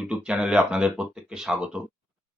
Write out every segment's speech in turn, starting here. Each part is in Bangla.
ইউটিউব চ্যানেলে আপনাদের প্রত্যেককে স্বাগত।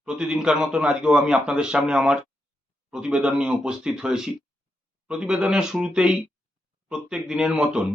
প্রতিদিনকার মতন আজকেও আমি আপনাদের সামনে আমার প্রতিবেদন নিয়ে উপস্থিত হয়েছি। প্রতিবেদনের শুরুতেই প্রত্যেক দিনের মতন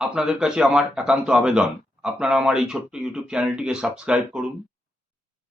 আপনাদের কাছে আমার একান্ত আবেদন। আপনারা আমার এই ছোট্ট ইউটিউব চ্যানেলটিকে সাবস্ক্রাইব করুন।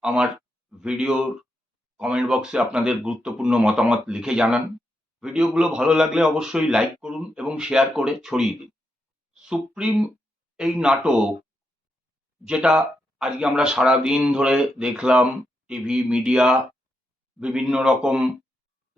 আমার ভিডিওর কমেন্ট বক্সে আপনাদের গুরুত্বপূর্ণ মতামত লিখে জানান। ভিডিওগুলো ভালো লাগলে অবশ্যই লাইক করুন এবং শেয়ার করে ছড়িয়ে দিন। সুপ্রিম এই নাটক যেটা আজকে আমরা সারা দিন ধরে দেখলাম টিভি, মিডিয়া বিভিন্ন রকম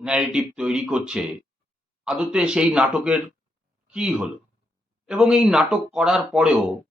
ন্যারেটিভ তৈরি করছে। আদতে সেই নাটকের কি হলো? এবং এই নাটক করার পরেও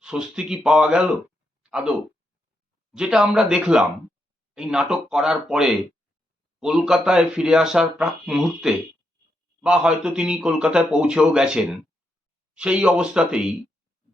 স্বস্তি কি পাওয়া গেল? আদৌ? যেটা আমরা দেখলাম, এই নাটক করার পরে কলকাতায় ফিরে আসার প্রাক মুহূর্তে, বা হয়তো তিনি কলকাতায় পৌঁছেও গেছেন, সেই অবস্থাতেই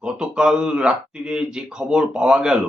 গতকাল রাত্রিরে যে খবর পাওয়া গেল,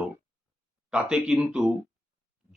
তাতে কিন্তু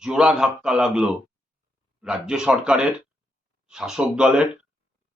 জোড়া ধাক্কা লাগল রাজ্য সরকারের, শাসক দলের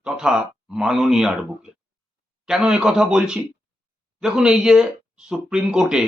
তথা মাননীয়ার বুকে। কেন কথা বলছি? দেখুন, এই যে সুপ্রিম কোর্টে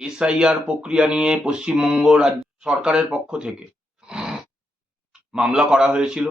এসআইআর প্রক্রিয়া নিয়ে পশ্চিমবঙ্গ রাজ্য সরকারের পক্ষ থেকে মামলা করা হয়েছিল।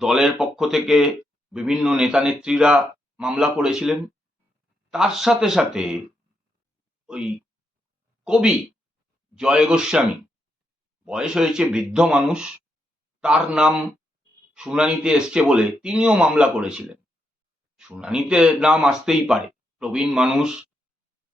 দলের পক্ষ থেকে বিভিন্ন নেতা নেত্রীরা মামলা করেছিলেন। তার সাথে সাথে ওই কবি জয় গোস্বামী, বয়স হয়েছে বৃদ্ধ মানুষ, তার নাম শুনানিতে এসছে বলে তিনিও মামলা করেছিলেন। শুনানিতে নাম আসতেই পারে, প্রবীণ মানুষ,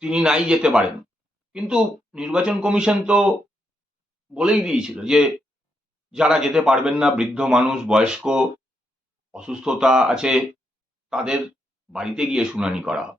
তিনি নাই যেতে পারেন। কিন্তু নির্বাচন কমিশন তো বলেই দিয়েছিল যে যারা যেতে পারবেন না, বৃদ্ধ মানুষ, বয়স্ক, অসুস্থতা আছে, তাদের বাড়িতে গিয়ে শুনানি করা হবে।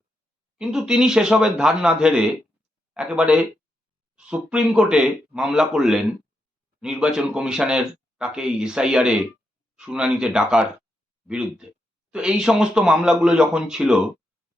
কিন্তু তিনি সেসবের ধার না ধরে একেবারে সুপ্রিম কোর্টে মামলা করলেন। নির্বাচন কমিশনের তাকে এসআইআরে শুনানিতে ডাকার বিরুদ্ধে। তো এই সমস্ত মামলাগুলো যখন ছিল,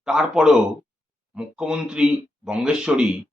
তারপরেও মুখ্যমন্ত্রী বঙ্গেশ্বরী,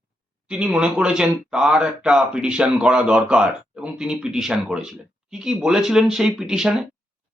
তিনি মনে করেছেন তার একটা পিটিশন করা দরকার এবং তিনি পিটিশন করেছিলেন। কি কি বলেছিলেন সেই পিটিশনে?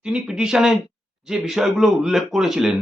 তিনি পিটিশনে যে বিষয়গুলো উল্লেখ করেছিলেন,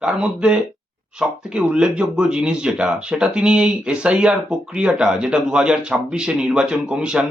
তার মধ্যে সব থেকে উল্লেখযোগ্য জিনিস যেটা, সেটা তিনি এই এসআইআর প্রক্রিয়াটা, যেটা দু হাজার ছাব্বিশে নির্বাচন কমিশন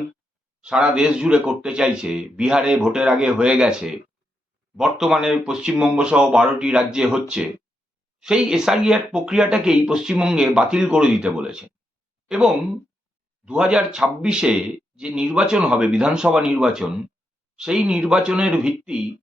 সারা দেশ জুড়ে করতে চাইছে, বিহারে ভোটের আগে হয়ে গেছে, বর্তমানে পশ্চিমবঙ্গ সহ বারোটি রাজ্যে হচ্ছে, সেই এসআইআর প্রক্রিয়াটাকেই পশ্চিমবঙ্গে বাতিল করে দিতে বলেছে। এবং দু হাজার ছাব্বিশে যে নির্বাচন হবে, বিধানসভা নির্বাচন, সেই নির্বাচনের ভিত্তি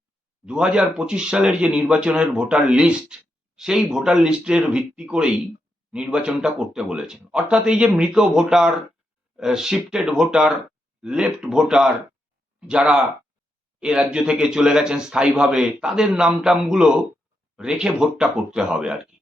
দু হাজার পঁচিশ সালের যে নির্বাচনের ভোটার লিস্ট সেই ভোটার লিস্টের ভিত্তি করেই নির্বাচনটা করতে বলেছেন। অর্থাৎ এই যে মৃত voter shifted voter left voter যারা এ রাজ্য থেকে চলে গেছেন স্থায়ীভাবে, তাদের নাম টামগুলো রেখে ভোটটা করতে হবে আর কি।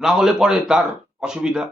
না হলে পরে তার অসুবিধা।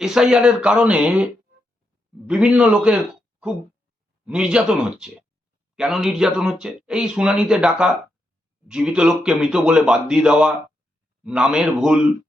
এসআইআর এর কারণে বিভিন্ন লোকের খুব নির্যাতন হচ্ছে। কেন নির্যাতন হচ্ছে? এই শুনানিতে ডাকা জীবিত লোককে মৃত বলে বাদ দিয়ে দেওয়া নামের ভুল,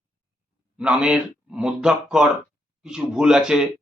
নামের মধ্যাক্ষর, কিছু ভুল আছে,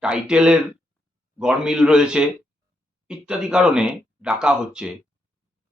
টাইটেলের গরমিল রয়েছে, ইত্যাদি কারণে ডাকা হচ্ছে।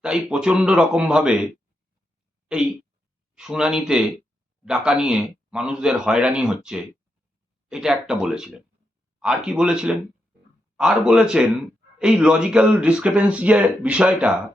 তাই প্রচণ্ড রকমভাবে এই শুনানিতে ডাকা নিয়ে মানুষদের হয়রানি হচ্ছে। এটা একটা বলেছিলেন। আর কি বলেছিলেন? আর বলেছেন, এই লজিক্যাল ডিসক্রিপেন্সি যে বিষয়টা,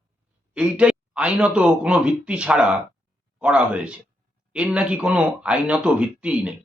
এইটাই আইনত কোনো ভিত্তি ছাড়া করা হয়েছে। এর নাকি কোনো আইনত ভিত্তিই নেই।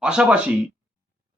পাশাপাশি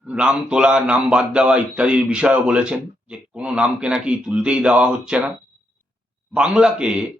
নাম তোলা, নাম বাদ দেওয়া ইত্যাদির বিষয়েও বলেছেন যে কোনো নামকে নাকি তুলতেই দেওয়া হচ্ছে না। বাংলাকে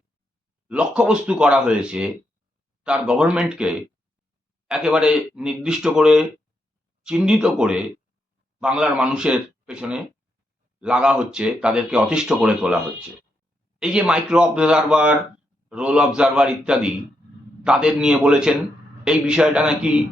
লক্ষ্যবস্তু করা হয়েছে তার গভর্নমেন্টকে একেবারে নির্দিষ্ট করে, চিহ্নিত করে বাংলার মানুষের পেছনে লাগা হচ্ছে, তাদেরকে অতিষ্ঠ করে তোলা হচ্ছে। এই যে মাইক্রো অবজারভার রোল অবজারভার ইত্যাদি তাদের নিয়ে বলেছেন, এই বিষয়টা নাকি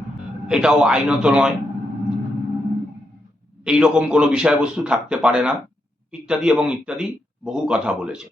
এটাও আইনত নয়। এই রকম কোনো বিষয়বস্তু থাকতে পারে না। ইত্যাদি এবং ইত্যাদি বহু কথা বলেছেন।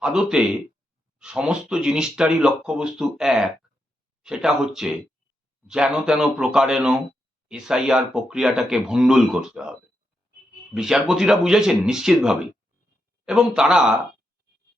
আদতে সমস্ত জিনিসটারই লক্ষ্যবস্তু এক, সেটা হচ্ছে যেন তেন প্রকারেণ এসআইআর প্রক্রিয়াটাকে ভণ্ডুল করতে হবে। বিচারপতিরা বুঝেছেন নিশ্চিতভাবেই এবং তারা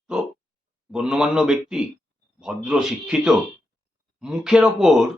তো গণ্যমান্য ব্যক্তি, ভদ্র, শিক্ষিত মুখের ওপর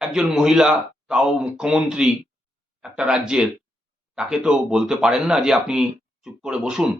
একজন মহিলা, তাও মুখ্যমন্ত্রী একটা রাজ্যের, তাকে তো বলতে পারেন না যে আপনি চুপ করে বসুন।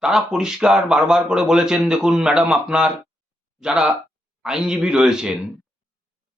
তারা পরিষ্কার বারবার করে বলেছেন, দেখুন ম্যাডাম, আপনার যারা আইনজীবী রয়েছেন,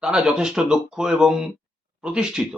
তারা যথেষ্ট দক্ষ এবং প্রতিষ্ঠিত।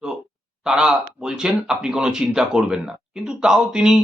তো তারা বলছেন, আপনি কোনো চিন্তা করবেন না। কিন্তু তাও তিনি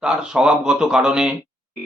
তার স্বভাবগত কারণে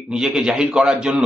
নিজেকে জাহির করার জন্য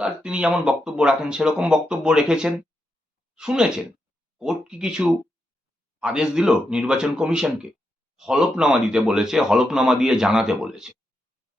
তার তিনি যেমন বক্তব্য রাখেন, সেরকম বক্তব্য রেখেছেন, শুনেছেন। কোর্ট কি কিছু আদেশ দিল? নির্বাচন কমিশনকে হলফনামা দিতে বলেছে, হলফনামা দিয়ে জানাতে বলেছে।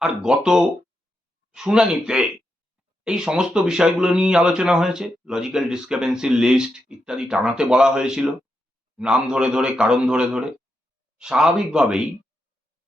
আর গত শুনানিতে এই সমস্ত বিষয়গুলো নিয়ে আলোচনা হয়েছে। লজিক্যাল ডিসক্রিপেন্সির লিস্ট ইত্যাদি টানাতে বলা হয়েছিল, নাম ধরে ধরে, কারণ ধরে ধরে। স্বাভাবিকভাবেই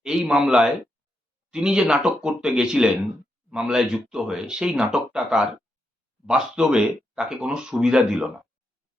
এই মামলায় তিনি যে নাটক করতে গেছিলেন মামলায় যুক্ত হয়ে সেই নাটকটা তার বাস্তবে তাকে কোনো সুবিধা দিল না।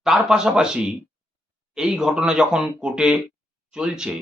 তার পাশাপাশি এই ঘটনা যখন কোর্টে চলছে,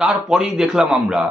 তারপরেই দেখলাম আমরা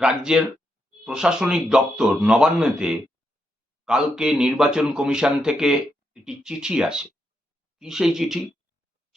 রাজ্যের প্রশাসনিক দপ্তর নবান্নতে কালকে নির্বাচন কমিশন থেকে একটি চিঠি আসে। কি সেই চিঠি?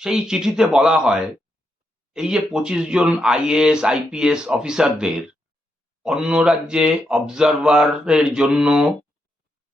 সেই চিঠিতে বলা হয়, এই যে পঁচিশ জন আইএএস, আইপিএস অফিসারদের অন্য রাজ্যে অবজারভারের জন্য,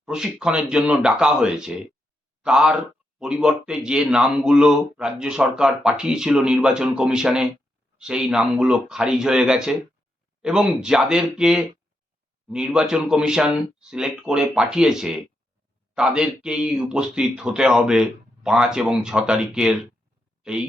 প্রশিক্ষণের জন্য ডাকা হয়েছে। তার পরিবর্তে যে নামগুলো রাজ্য সরকার পাঠিয়েছিল নির্বাচন কমিশনে, সেই নামগুলো খারিজ হয়ে গেছে এবং যাদেরকে নির্বাচন কমিশন সিলেক্ট করে পাঠিয়েছে, তাদেরকেই উপস্থিত হতে হবে পাঁচ এবং ছ তারিখের এই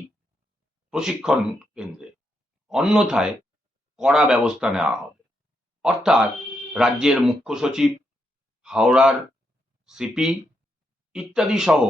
প্রশিক্ষণ কেন্দ্রে। অন্যথায় কড়া ব্যবস্থা নেওয়া হবে। অর্থাৎ রাজ্যের মুখ্য সচিব, হাওড়ার সিপি ইত্যাদি সহ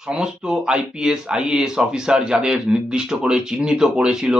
সমস্ত আইপিএস আইএএস অফিসার যাদের নির্দিষ্ট করে চিহ্নিত করেছিল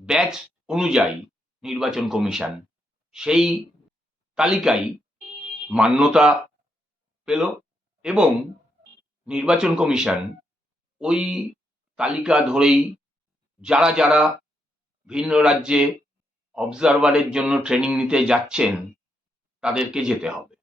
ব্যাচ অনুযায়ী নির্বাচন কমিশন, সেই তালিকাই মান্যতা পেল এবং নির্বাচন কমিশন ওই তালিকা ধরেই যারা যারা ভিন্ন রাজ্যে অবজারভারের জন্য ট্রেনিং নিতে যাচ্ছেন, তাদেরকে যেতে হবে।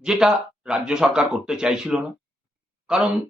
যেটা রাজ্য সরকার করতে চাইছিল না। কারণ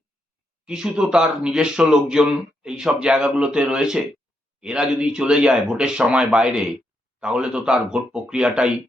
কিছু তো তার নিজস্ব লোকজন এই সব জায়গাগুলোতে রয়েছে। এরা যদি চলে যায় ভোটের সময় বাইরে, তাহলে তো তার ভোট প্রক্রিয়াটাই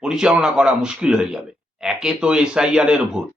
পরিচালনা করা মুশকিল হয়ে যাবে। একে তো এসআইআর এর ভোট।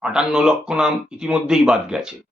আটান্ন লক্ষ নাম ইতিমধ্যেই বাদ গেছে।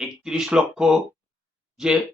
একত্রিশ লক্ষ যে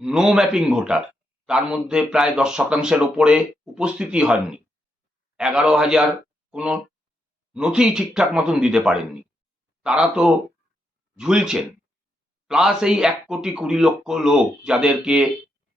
নো ম্যাপিং ভোটার তার মধ্যে প্রায় দশ শতাংশের ওপরে উপস্থিতি হননি। এগারো হাজার কোনো নথি ঠিকঠাক মতন দিতে পারেননি। তারা তো ঝুলছেন। প্লাস এই এক কোটি কুড়ি লক্ষ লোক যাদেরকে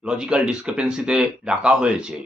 লজিক্যাল ডিসক্রিপেন্সিতে ডাকা হয়েছে,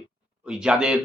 ওই যাদের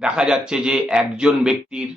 দেখা যাচ্ছে যে একজন ব্যক্তির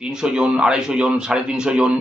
তিনশো জন, আড়াইশো জন, সাড়ে তিনশো জন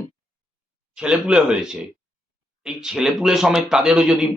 ছেলেপুলে হয়েছে। এই ছেলেপুলে সমেত তাদেরও যদি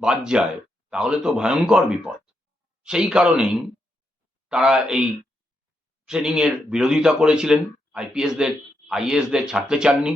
বাদ যায় তাহলে তো ভয়ঙ্কর বিপদ। সেই কারণেই তারা এই ট্রেনিংয়ের বিরোধিতা করেছিলেন। আইপিএসদের, আইএএসদের ছাড়তে চাননি।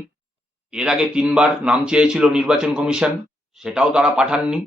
এর আগে তিনবার নাম চেয়েছিল নির্বাচন কমিশন, সেটাও তারা পাঠাননি।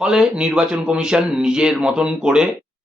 ফলে নির্বাচন কমিশন নিজের মতন করে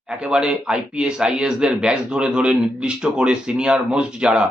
একেবারে আইপিএস আইএসদের ব্যাচ ধরে ধরে নির্দিষ্ট করে সিনিয়র মোস্ট যারা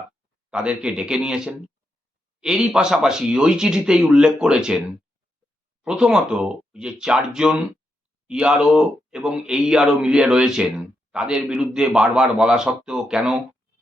তাদেরকে ডেকে নিয়েছেন। এরই পাশাপাশি ওই চিঠিতেই উল্লেখ করেছেন, প্রথমত যে চারজন ইআরও এবং এইআরও মিলিয়ে রয়েছেন। তাদের বিরুদ্ধে বারবার বলা সত্ত্বেও কেন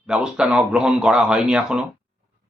ব্যবস্থা ন গ্রহণ করা হয়নি এখনও?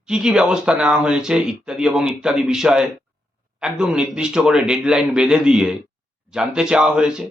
কি কি ব্যবস্থা নেওয়া হয়েছে ইত্যাদি এবং ইত্যাদি বিষয়ে একদম নির্দিষ্ট করে ডেডলাইন বেঁধে দিয়ে জানতে চাওয়া হয়েছে।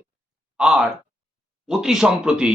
আর অতি সম্প্রতি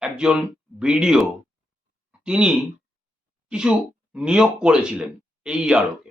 একজন বিডিও, তিনি কিছু নিয়োগ করেছিলেন এই আরোকে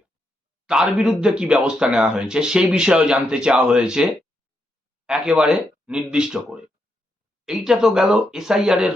তার বিরুদ্ধে কি ব্যবস্থা নেওয়া হয়েছে সেই বিষয়েও জানতে চাওয়া হয়েছে। একেবারে নির্দিষ্ট করে। এইটা তো গেল এসআইআর এর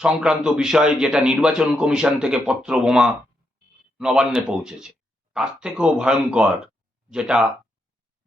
সংক্রান্ত বিষয় যেটা নির্বাচন কমিশন থেকে পত্র বোমা নবান্নে পৌঁছেছে। তার থেকেও ভয়ঙ্কর যেটা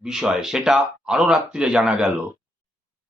বিষয়, সেটা আরও রাত্রিরে জানা গেল।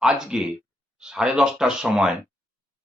আজকে সাড়ে দশটার সময়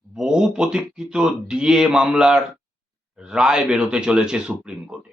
বহু প্রতীক্ষিত ডিএ মামলার রায় বেরোতে চলেছে সুপ্রিম কোর্টে।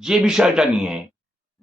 যে বিষয়টা নিয়ে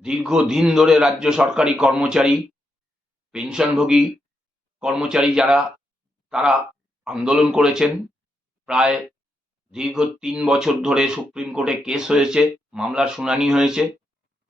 দীর্ঘদিন ধরে রাজ্য সরকারি কর্মচারী পেনশনভোগী কর্মচারী যারা, তারা আন্দোলন করেছেন। প্রায় দীর্ঘ তিন বছর ধরে সুপ্রিম কোর্টে কেস হয়েছে, মামলার শুনানি হয়েছে।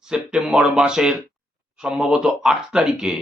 সেপ্টেম্বর মাসের সম্ভবত আট তারিখে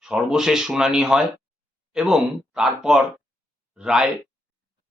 সর্বশেষ শুনানি হয় এবং তারপর রায়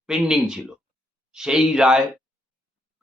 পেন্ডিং ছিল। সেই রায়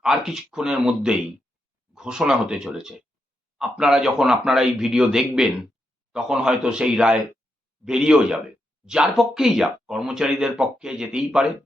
আর কিছুক্ষণের মধ্যেই ঘোষণা হতে চলেছে। আপনারা যখন আপনারা এই ভিডিও দেখবেন তখন হয়তো সেই রায় বেরিয়েও যাবে। যার পক্ষেই যাক, কর্মচারীদের পক্ষে যেতেই পারে,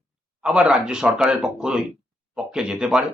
আবার রাজ্য সরকারের পক্ষই, পক্ষে যেতে পারে।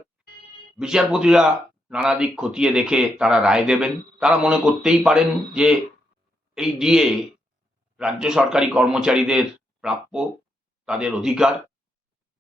বিচারপতিরা নানা দিক খতিয়ে দেখে তারা রায় দেবেন। তারা মনে করতেই পারেন যে এই ডিএ রাজ্য সরকারি কর্মচারীদের প্রাপ্য, তাদের অধিকার।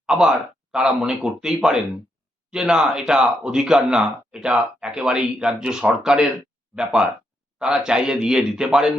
আবার তারা মনে করতেই পারেন যে না, এটা অধিকার না, এটা একেবারেই রাজ্য সরকারের ব্যাপার। তারা চাইলে দিয়ে দিতে পারেন,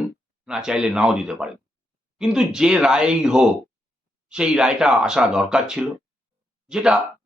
না চাইলে নাও দিতে পারেন। কিন্তু যে রায়ই হোক, সেই রায়টা আসা দরকার ছিল। যেটা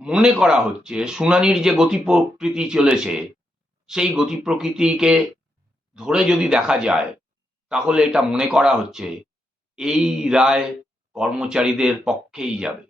মনে করা হচ্ছে, শুনানির যে গতি প্রকৃতি চলেছে, সেই গতি প্রকৃতিকে ধরে যদি দেখা যায়, তাহলে এটা মনে করা হচ্ছে, এই রায় কর্মচারীদের পক্ষেই যাবে।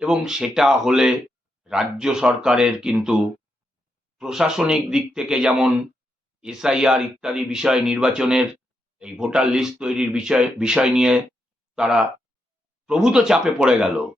এবং সেটা হলে রাজ্য সরকারের কিন্তু প্রশাসনিক দিক থেকে যেমন এসআইআর ইত্যাদি বিষয় নির্বাচনের এই ভোটার লিস্ট তৈরির বিষয় বিষয় নিয়ে তারা প্রভূত চাপে পড়ে গেল।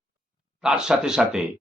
তার সাথে সাথে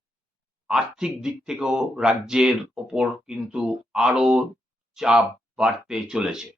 আর্থিক দিক থেকেও রাজ্যের ওপর কিন্তু আরও চাপ বাড়তে চলেছে।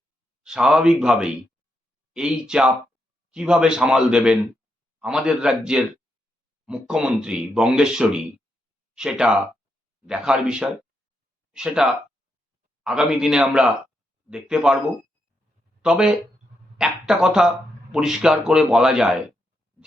স্বাভাবিকভাবেই এই চাপ কীভাবে সামাল দেবেন আমাদের রাজ্যের মুখ্যমন্ত্রী বঙ্গেশ্বরী, সেটা দেখার বিষয়। সেটা আগামী দিনে আমরা দেখতে পারব। তবে একটা কথা পরিষ্কার করে বলা যায়,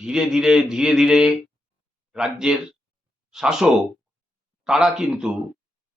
ধীরে ধীরে ধীরে ধীরে রাজ্যের শাসক, তারা কিন্তু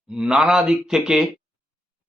নানা দিক থেকে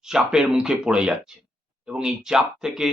চাপের মুখে পড়ে যাচ্ছে এবং এই চাপ থেকে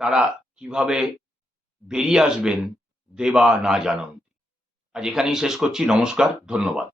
তারা কীভাবে বেরিয়ে আসবেন দেবা না জানন আজ এখানেই শেষ করছি, নমস্কার, ধন্যবাদ।